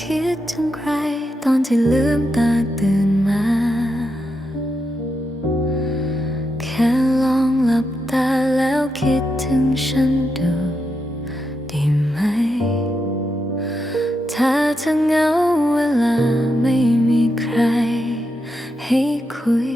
คิดถึงใคร ตอนที่ลืมตาตื่นมา แค่ลองหลับตาแล้วคิดถึงฉันดูดีไหม ถ้าเธอเหงาเวลาไม่มีใครให้คุย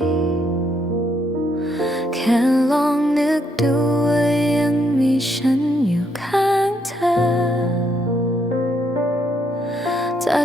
แค่ลองนึกดู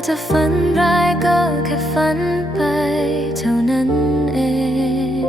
จะฝันร้ายก็แค่ฝันไปเท่านั้นเอง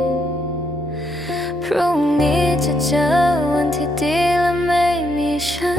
พรุ่งนี้จะเจอวันที่ดีและไม่มีฉั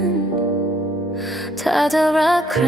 น ถ้าเธอรักใคร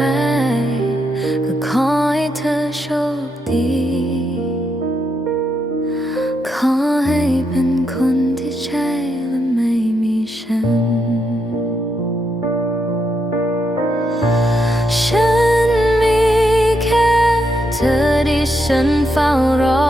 เฝ้ารอ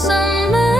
เสมอ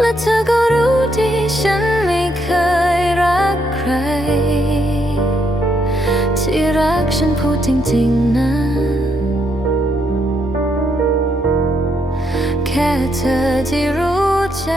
และเธอก็รู้ดีฉันไม่เคยรักใคร ที่รักฉันพูดจริงๆนะ แค่เธอที่รู้ใจ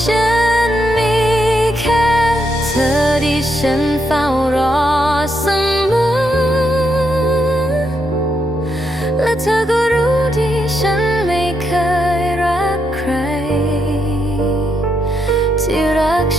ฉันมีแค่เธอที่ฉันเฝ้ารอ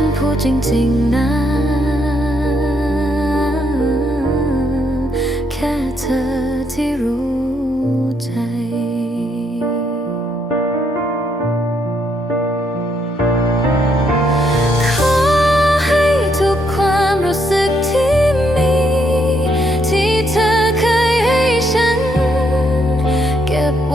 ฉันพูดจริงๆนะ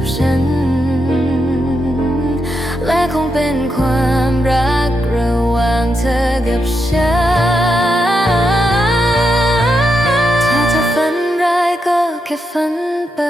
กับฉัน และคงเป็นความรักระหว่างเธอกับฉัน ถ้าเธอฝันร้ายก็แค่ฝันไป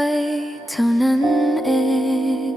เท่านั้นเอง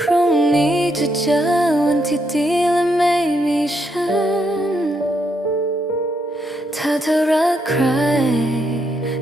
พรุ่งนี้จะเจอวันที่ดีและไม่มีฉัน ถ้าเธอรักใคร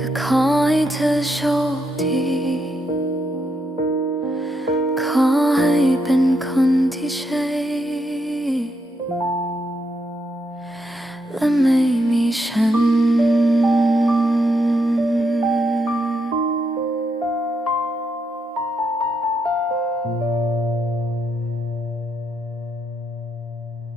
ก็ขอให้เธอโชคดี เป็นคนที่ใช่ และไม่มีฉัน